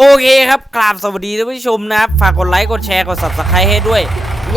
โอเคครับกราบสวัสดีท่านผู้ชมนะครับ ฝากกดไลค์ กดแชร์ กด subscribe ให้ด้วย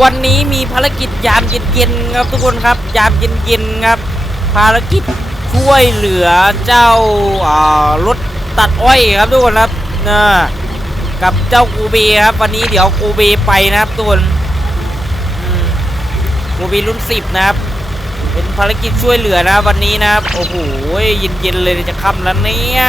วันนี้มีภารกิจยามเย็นๆครับทุกคนครับ ยามเย็นๆครับ ภารกิจช่วยเหลือเจ้าอ่ารถตัดอ้อยครับทุกคนครับนะกับเจ้ากูเบครับ วันนี้เดี๋ยวกูเบไปนะครับทุกคนกูเบรุ่นสิบนะครับ เป็นภารกิจช่วยเหลือนะวันนี้นะครับ โอ้โหเย็นๆเลยจะค่ำแล้วเนี่ย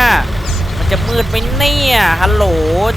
มันจะมืดไปเนี่ยฮัลโหล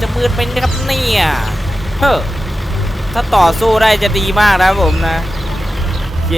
จะมืดไปนะครับเนี่ยเฮ้อถ้าต่อสู้ได้จะดีมากนะผมนะเค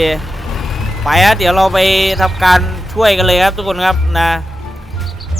ไปฮะเดี๋ยวเราไปทำการช่วยกันเลยครับทุกคนครับนะ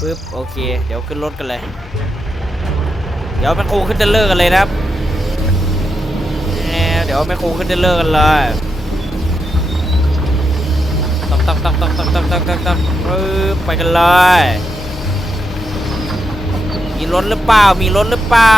ปึ๊บโอเค เดี๋ยวขึ้นรถกันเลย เดี๋ยวแมคโครขึ้นเทรลเลอร์กันเลยนะครับเดี๋ยวแมคโครขึ้นเทรลเลอร์กันเลยตักตักตักตักตักตักตักตักตักปึ๊บไปกันเลย รถหรือเปล่า มีรถหรือเปล่า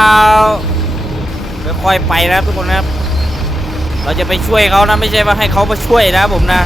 ค่อยๆไปนะครับทุกคนนะครับ เราจะไปช่วยเขานะไม่ใช่ว่าให้เขามาช่วยนะผมนะ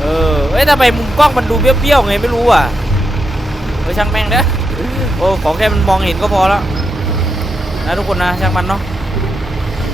เออเอ้ยทำไมมุมกล้องมันดูเบี้ยวๆไงไม่รู้อะเออช่างแม่งนะโอ้ขอแค่มันมองเห็นก็พอแล้วนะทุกคนนะช่างมันเนาะ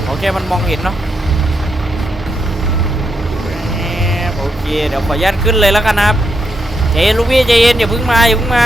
ขอแค่มันมองเห็นเนาะโอเคเดี๋ยวขออนุญาตขึ้นเลยแล้วกันนะครับใจเย็นลูกพี่ใจเย็นอย่าเพิ่งมาอย่าเพิ่งมา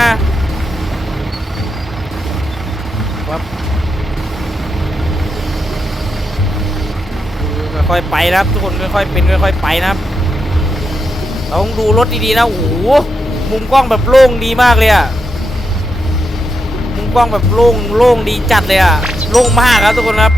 ค่อยๆไปนะครับ ทุกคนค่อยๆเป็นค่อยๆไปนะครับเราต้องดูรถดีๆนะโอ้โหมุมกล้องแบบโล่งดีมากเลยอะมุมกล้องแบบโล่งโล่งดีจัดเลยอะโล่งมากครับทุกคนครับ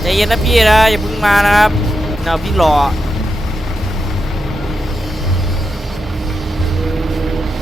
ใจเย็นนะพี่นะอย่าเพิ่งมานะครับนะพี่รอ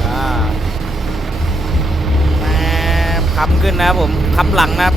อ่าแม่ค้ำขึ้นนะครับผมค้ำหลังนะครับ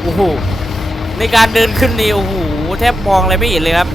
โอ้โหในการเดินขึ้นนี่โอ้โหแทบมองอะไรไม่เห็นเลยครับ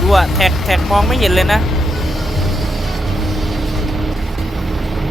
ดูอะแท็กแท็กมองไม่เห็นเลยนะ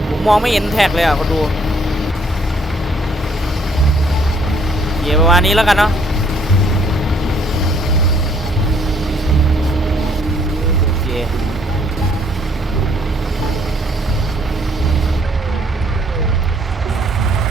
ผมมองไม่เห็นแท็กเลยอะคนดูเดี๋ยวประมาณนี้แล้วกันเนาะโอเค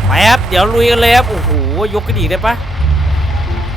ไปครับเดี๋ยวลุยกันเลยครับโอ้โห ยกกระดีได้ปะ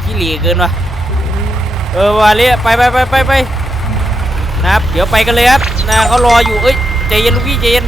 ขี้เหลีเกินวะเออวาเลยไปไปไปไปไปนะครับ เดี๋ยวไปกันเลยครับนะเขารออยู่เอ้ยใจเย็นลูกพี่ใจเย็น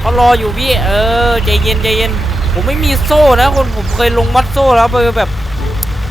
เขารออยู่พี่เออใจเย็นใจเย็น ผมไม่มีโซ่นะคนผมเคยลงมัดโซ่แล้วไปแบบ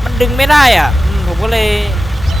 มันดึงไม่ได้อะผมก็เลย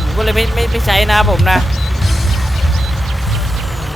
ผมก็เลยไม่ไม่ไม่ใช้นะผมนะ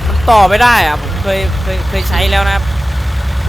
มันต่อไม่ได้อะผมเคยเคยเคยใช้แล้วนะครับ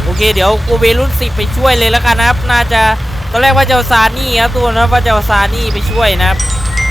โอเค เดี๋ยวโกเบรุ่นสิบไปช่วยเลยแล้วกันนะครับ น่าจะ ตอนแรกว่าจะเอาซานี่ครับตัวนะว่าจะเอาซานี่ไปช่วยนะครับ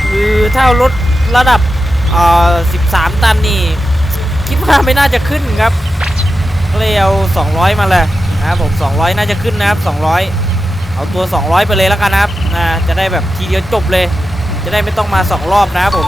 คือถ้ารถระดับเอ่อสิบสามตันนี่คิดว่าไม่น่าจะขึ้นครับก็เลยเอา200มาเลยนะครับผม200น่าจะขึ้นนะครับ200เอาตัว 200 ไปเลยแล้วกันนะครับนะจะได้แบบทีเดียวจบเลย จะได้ไม่ต้องมาสองรอบนะครับผม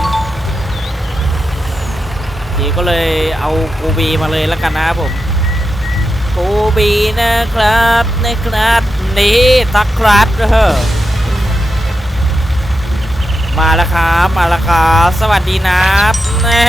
ทีก็เลยเอาโกบีมาเลยแล้วกันนะครับผมโกบีนะครับนะครับ นี่ตักครับเออมาแล้วครับมาแล้วครับสวัสดีนะครับแน่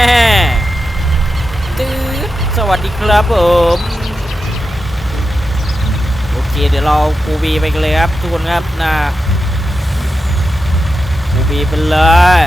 ตื้อสวัสดีครับผมโอเคเดี๋ยวเราโกบีไปกันเลยครับทุกคนครับนะโกบีไปเลย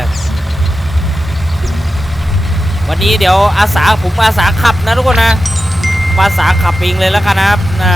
วันนี้เดี๋ยวอาสาผมอาสาขับนะทุกคนนะอาสาขับเองเลยแล้วกันนะครับนะ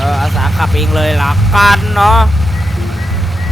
อออาสาขับเองเลยหละกันเนาะ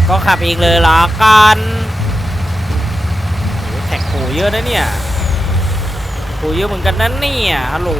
ก็ขับเองเลยหละกันแท็กโหเยอะนะเนี่ยโหเยอะเหมือนกันนั่นเนี่ยฮัลโหล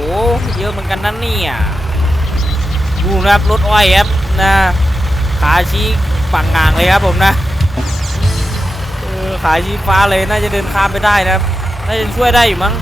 เยอะเหมือนกันนั่นเนี่ยดูนะครับรถอ้อยครับนะขาชี้ฝั่งงางเลยครับผมนะเออขาชี้ฟ้าเลยน่าจะเดินข้ามไปได้นะครับน่าจะช่วยได้อยู่มั้ง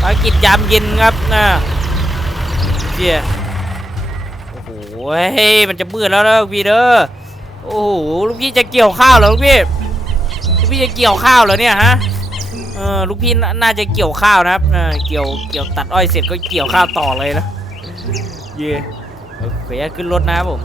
ภารกิจยามเย็นครับนะเจีย อ้โหเฮ้ยมันจะมืดแล้วนะลูกพี่เด้อโอ้โหลูกพี่จะเกี่ยวข้าวเหรอลูกพี่ลูกพี่จะเกี่ยวข้าวเหรอเนี่ยฮะเออลูกพี่น่าจะเกี่ยวข้าวนะครับเกี่ยวเกี่ยวตัดอ้อยเสร็จก็เกี่ยวข้าวต่อเลยนะเย่โอเคขึ้นรถนะครับผม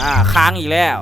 อ่าค้างอีกแล้ว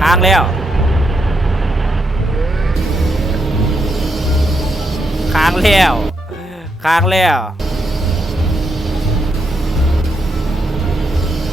ค้างแล้วค้างแล้วค้างแล้ว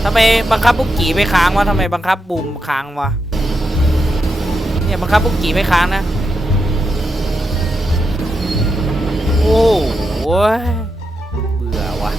ทำไมบังคับบุกกี่ไม่ค้างวะทำไมบังคับบูมค้างวะเนี่ยบังคับบุกกี่ไม่ค้างนะ โอ้โหเบื่อวะ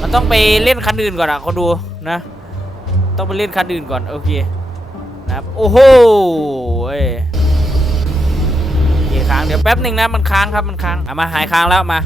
มันต้องไปเล่นคันอื่นก่อนอะเขาดูนะ ต้องไปเล่นคันอื่นก่อนโอเคนะครับโอ้โหเว้ยคค้างเดี๋ยวแป๊บหนึ่งนะมันค้างครับมันค้างอะมาหายค้างแล้วมา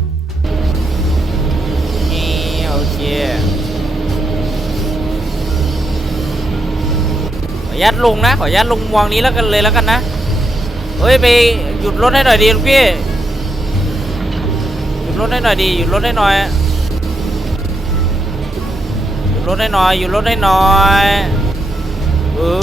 นี่โอเค ญาตลงนะ ขออนุญาตลงวางนี้แล้วกันเลยแล้วกันนะเฮ้ยไปหยุดรถให้หน่อยดีลูกพี่หยุดรถให้หน่อยดีหยุดรถให้หน่อยหยุดรถให้หน่อยหยุดรถให้หน่อยเอ้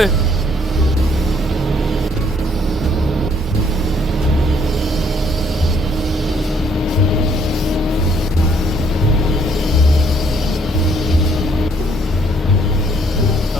ย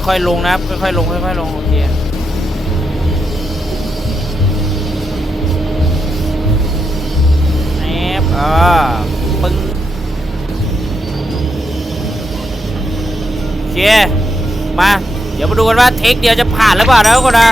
ค่อยๆลงนะครับค่อยๆลงค่อยๆลงโอเคแอบอ่าปึ้งโอเคมา เดี๋ยวมาดูกันว่าเทคเดียวจะผ่านหรือเปล่านะทุกคนนะ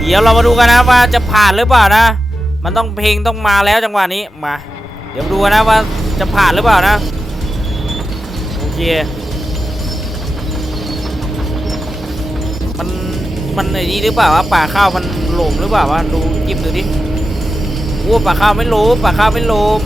เดี๋ยวเรามาดูกันนะว่าจะผ่านหรือเปล่านะ มันต้องเพลงต้องมาแล้วจังหวะนี้มา เดี๋ยวมาดูกันนะว่าจะผ่านหรือเปล่านะโอเค มันไอ้นี่หรือเปล่าวะป่าข้าวมันโหลมหรือเปล่าวะดูจิ้มดูดิโอ้ป่าข้าวไม่โหลมป่าข้าวไม่โหลม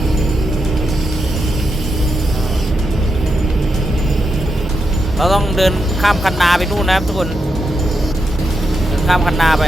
เราต้องเดินข้ามคันนาไปนู่นนะครับทุกคนเดินข้ามคันนาไป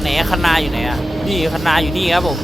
ไหนคันนาอยู่ไหนอะนี่คันนาอยู่นี่ครับผม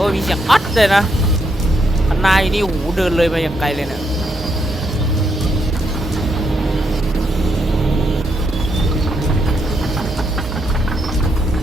อ้ยมีเสียงอัดเลยนะพันนายนี่หูเดินเลยมาอย่างไกลเลยเนี่ย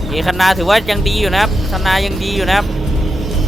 เอคณาถือว่ายังดีอยู่นะครับคณายังดีอยู่นะครับ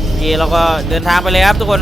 โอเคเราก็เดินทางไปเลยครับทุกคน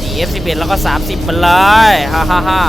นี่ F11 แล้วก็ 30มันเลยฮ่าฮ่าฮ่า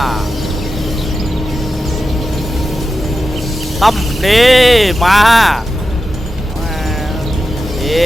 ตั้มนี่มา เอ๊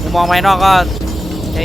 มุมมองภายนอกก็ใช้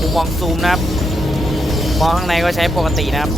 มุมมองซูมนะครับ มองข้างในก็ใช้ปกตินะครับ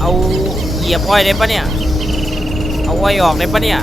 เอาเหยียบอ้อยได้ปะเนี่ย เอาอ้อยออกได้ปะเนี่ย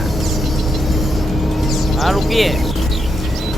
อ่าลูกพี่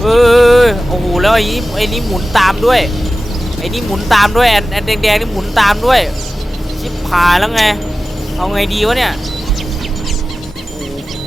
เออโอ้โหแล้วไอ้นี้ไอ้นี้หมุนตามด้วย ไอ้นี่หมุนตามด้วยแอนแอนแดงๆนี่หมุนตามด้วย ชิบผายแล้วไง เอาไงดีวะเนี่ย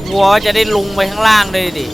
โอ้โหวัวจะได้ลงไปข้างล่างเลยดิ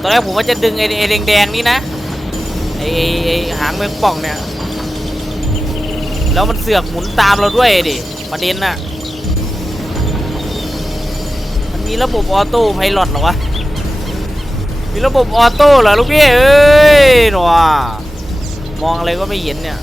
ตอนแรกผมว่าจะดึงไอ้ไอ้แดงนี่นะไอ้ไอ้ไอ้หางแมงป่องเนี่ย แล้วมันเสือกหมุนตามเราด้วยดิ ประเด็นน่ะ มันมีระบบออโต้ไพลอตเหรอวะ มีระบบออโต้เหรอลูกพี่เอ้ยหนวมองอะไรก็ไม่เห็นเนี่ย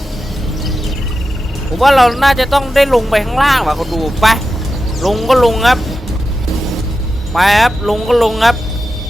ผมว่าเราน่าจะต้องได้ลงไปข้างล่างว่ะคนดูไป ลงก็ลงครับ ไปครับลงก็ลงครับ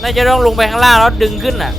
น่าจะต้องลงไปข้างล่างแล้วดึงขึ้นอะ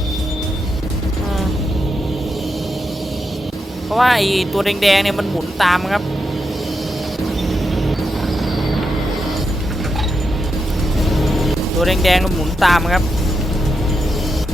เพราะว่าไอตัวแดงๆเนี่ยมันหมุนตามครับตัวแดงๆมันหมุนตามครับ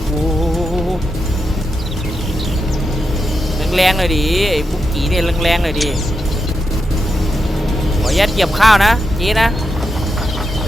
โอ้แรงๆหน่อยดิไอ้บุกกี้เนี่ยแรงๆหน่อยดิ ขออนุญาตเหยียบข้าวนะจ๊นะ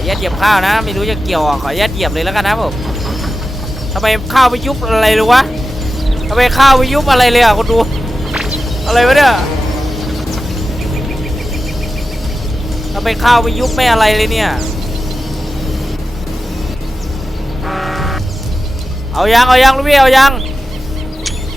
ออนุญาตเหยียบข้าวนะ ไม่รู้จะเกี่ยวขออนุญาตเหยียบเลยแล้วกันนะผมทำไมข้าวไปยุบอะไรเลยวะทำไมข้าวไปยุบอะไรเลยอะคนดู อะไรวะเนี่ยทำไมข้าวไปยุบไม่อะไรเลยเนี่ย เอายังเอายังลูกพี่เอายัง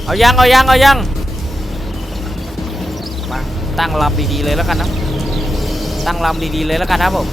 เอายังเอายังเอายังมาตั้งลำดีๆเลยแล้วกันนะ ตั้งลำดีๆเลยแล้วกันนะผม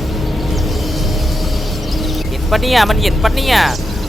ปะเนี่ย มันเห็นปะเนี่ย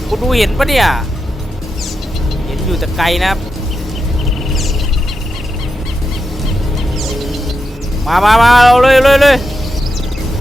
คุณดูเห็นปะเนี่ย เห็นอยู่แต่ไกลนะครับ มามามาเอาเลยเลยเลย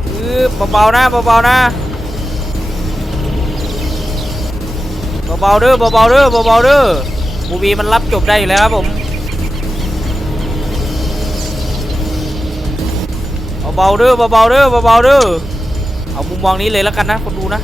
เออเบาๆนะเบาๆนะเบาๆเด้อเบาๆเด้อเบาๆเด้อบูบีมันรับจบได้อยู่แล้วครับผมเบาๆเด้อเบาๆเด้อเบาๆเด้อเอามุมมองนี้เลยแล้วกันนะคนดูนะ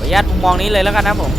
ออนุญาตมุมมองนี้เลยแล้วกันนะผม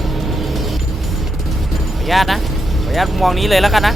ขออนุญาตนะขออนุญาตมุมมองนี้เลยแล้วกันนะ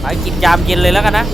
ไปกินยามเย็นเลยแล้วกันนะ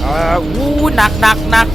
เอออู้หนักหนักหนัก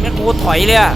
แม่กูถอยเลยอะ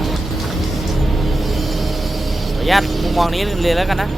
ขออนุญาตมุมมองนี้เลยแล้วกันนะ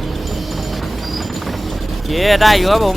โอเคได้อยู่ครับผม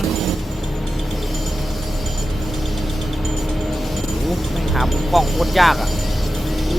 โอ้ไม่หามุมกล้องโคตรยากอะ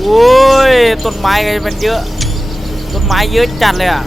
โอ้ยต้นไม้ก็มันเยอะ ต้นไม้เยอะจัดเลยอะ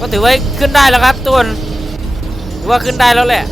ก็ถือว่าขึ้นได้แล้วครับทุนถือว่าขึ้นได้แล้วแหละ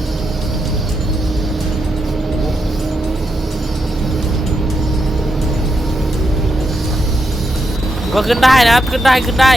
ก็ขึ้นได้นะครับขึ้นได้ขึ้นได้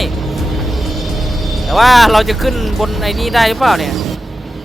แต่ว่าเราจะขึ้นบนไอ้นี่ได้หรือเปล่าเนี่ย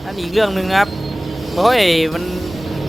นั่นอีกเรื่องหนึ่งครับ เพราะเอ้ย มัน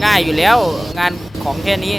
ง่ายอยู่แล้วงานของแค่นี้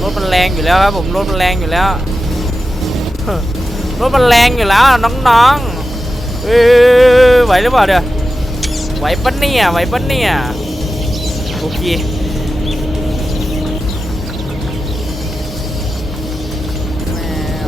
รถมันแรงอยู่แล้วครับผมรถมันแรงอยู่แล้ว รถมันแรงอยู่แล้วน้องๆเอ้ยไหวหรือเปล่าเดี๋ยวไหวปะเนี่ยไหวปะเนี่ยโอเค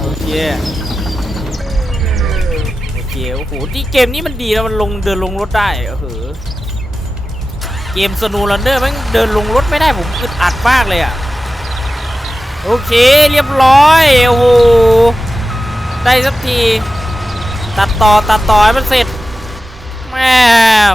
โอเค หที่เกมนี้มันดีนะมันลงเดินลงรถได้เออเกมสนูลันเดอร์มันเดินลงรถไม่ได้ผมอึดอัดมากเลยอะโอเคเรียบร้อยโอ้โหได้สักที ตัดต่อตัดต่อให้มันเสร็จแม่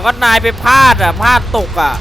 ก็นายไปพลาดอะพลาดตกอะ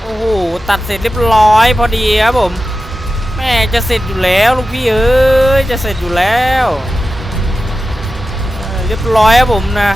โอ้โหตัดเสร็จเรียบร้อยพอดีครับผม แม่จะเสร็จอยู่แล้วลูกพี่เอ้ยจะเสร็จอยู่แล้ว เรียบร้อยครับผมนะ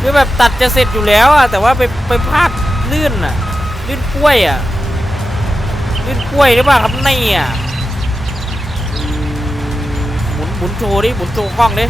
คือแบบตัดจะเสร็จอยู่แล้วอะแต่ว่าไปไปพลาดลื่นอะลื่นกล้วยอะลื่นกล้วยหรือเปล่าครับนี่อะหมุนหมุนโชว์ดิหมุนโชว์กล้องดิ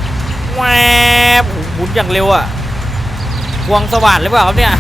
แวบหมุนอย่างเร็วอะควงสว่านหรือเปล่าครับเนี่ย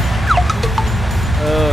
เออ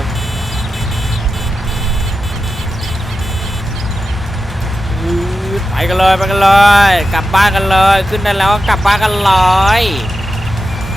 ไปกันเลยไปกันเลย กลับบ้านกันเลย ขึ้นได้แล้วกลับบ้านกันเลย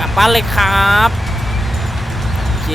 กลับบ้านเลยครับโอเค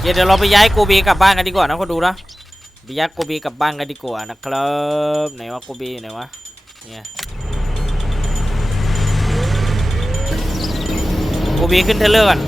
เคเดี๋ยวเราไปย้ายโกบีกลับบ้านกันดีกว่านะคนดูนะไปย้ายโกบีกลับบ้านกันดีกว่านะครับไหนวะโกบีไหนวะเนี่ยโกบีขึ้นเทเลอร์ก่อน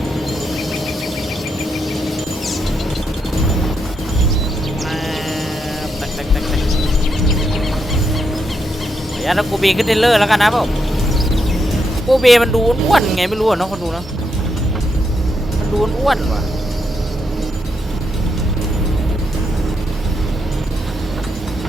เดี๋ยวเรากูเบขึ้นเทรลเลอร์แล้วกันนะผมกูเบมันดูอ้วนๆไงไม่รู้อะเนาะคนดูเนาะมันดูอ้วนๆว่ะ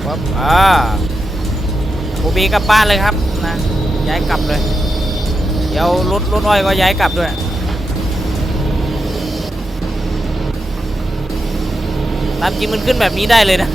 ปั๊บอ่ากูเบกลับบ้านเลยครับนะย้ายกลับเลย เดี๋ยวรถรถอ้อยก็ย้ายกลับด้วยตามจริงมันขึ้นแบบนี้ได้เลยนะ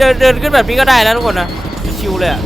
เดินเดินขึ้นแบบนี้ก็ได้นะทุกคนนะชิวเลยอะ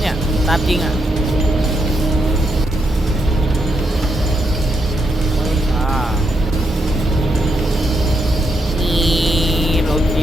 เนี่ยตามจริงอะอ่านี่โอเค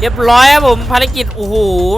เรียบร้อยครับผมภารกิจโอ้โห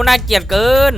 น่าเกลียดเกิน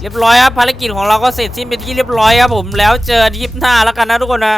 เรียบร้อยครับภารกิจของเราก็เสร็จสิ้นเป็นที่เรียบร้อยครับผมแล้วเจอยิปหน้าแล้วกันนะทุกคนนะ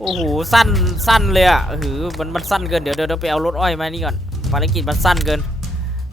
โอ้โหสั้นสั้นเลยอะหือมันมันสั้นเกินเดี๋ยวเดี๋ยวเดี๋ยวไปเอารถอ้อยมานี่ก่อนภารกิจมันสั้นเกิน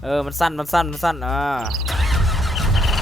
เออมันสั้นมันสั้นมันสั้นอ่า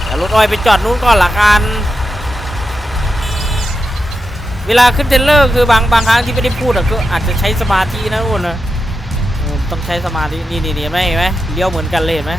เดี๋ยวรถอ้อยไปจอดนู้นก่อนละกันเวลาขึ้นเทรลเลอร์คือบางบางครั้งที่ไม่ได้พูดอะก็อาจจะใช้สมาธินะทุกคนนะต้องใช้สมาธินี่นี่นี่ไหมไหมเลี้ยวเหมือนกันเลยไหม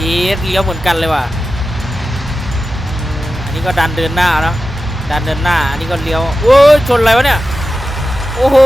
ยีดเลี้ยวเหมือนกันเลยว่ะอันนี้ก็ดันเดินหน้าเนอะดันเดินหน้า อันนี้ก็เลี้ยวโอ้ยชนอะไรวะเนี่ยโอ้โห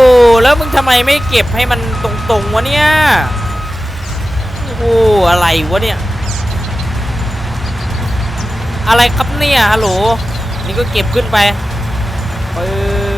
แล้วมึงทำไมไม่เก็บให้มันตรงๆวะเนี่ยโอ้โหอะไรวะเนี่ยอะไรครับเนี่ยฮัลโหลนี่ก็เก็บขึ้นไปเอ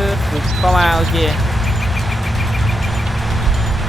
อถูกประมาโอเค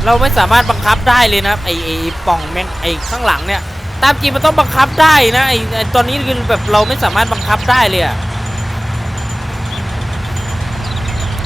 เราไม่สามารถบังคับได้เลยนะครับไอไอไอ้ป่องแมงไอข้างหลังเนี่ย ตามจริงมันต้องบังคับได้นะไอ้ตอนนี้คือแบบเราไม่สามารถบังคับได้เลยอะ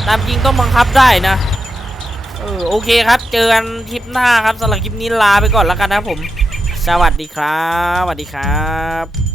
ตามจริงต้องบังคับได้นะเออโอเคครับ เจอกันคลิปหน้าครับสำหรับคลิปนี้ลาไปก่อนแล้วกันนะผม สวัสดีครับ สวัสดีครับ